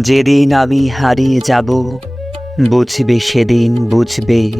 যেদিন আমি হারিয়ে যাব, বুঝবে সেদিন বুঝবে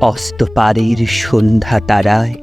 অস্ত পারের সন্ধ্যা তারায়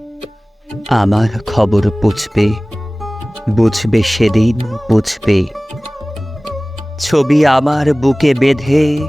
আমার খবর পুছবে, বুঝবে সেদিন বুঝবে। ছবি আমার বুকে বেঁধে,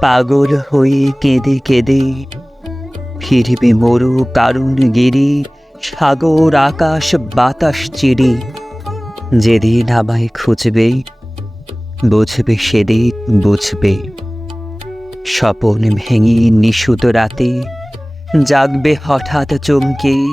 পাগল হয়ে কেঁদে কেঁদে, ফিরবে মরু কারুণ গিরি, সাগর আকাশ বাতাস চিরি, যেদিন আমায় খুঁজবে বুঝবে সেদিন, বুঝবে। স্বপন ভেঙে নিশুত রাতে জাগবে হঠাৎ চমকে।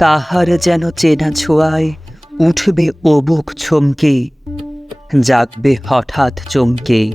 কাহার যেন চেনা ছোঁয়ায় উঠবে অবুক ছমকে জাগবে হঠাৎ চমকে।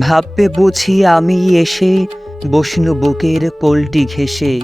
ভাববে বুঝি আমি এসে বসনু বুকের পোলটি ঘেসে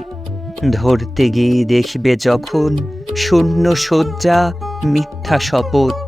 ধরতে গিয়ে দেখবে যখন শূন্য শয্যা মিথ্যা শপথ।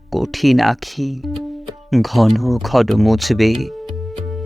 কঠিন আখি। ঘন ঘন মুছবে,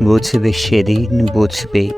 বুঝবে সেদিন বুঝবে।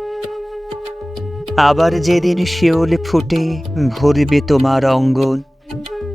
আবার যেদিন শিওল ফুটে ভরবে তোমার অঙ্গন,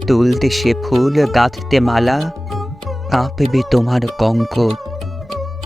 তুলতে সে ফুল গাঁথতে মালা, কাঁপবে তোমার কঙ্কন,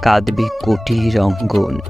কাঁদবে কুটির অঙ্গন।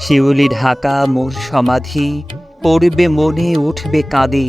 শিউলি ঢাকা মোর সমাধি, পড়বে মনে, উঠবে কাঁদে,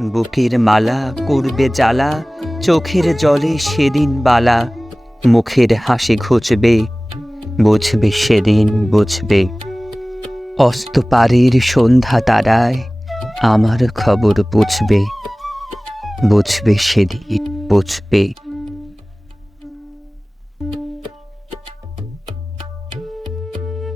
বুকের মালা, করবে জ্বালা চোখের জলে সেদিন বালা, মুখের হাসি ঘুচবে, বুঝবে সেদিন বুঝবে। অস্ত পারের সন্ধ্যা তারায় আমার খবর বুঝবে বুঝবে সেদিন বুঝবে।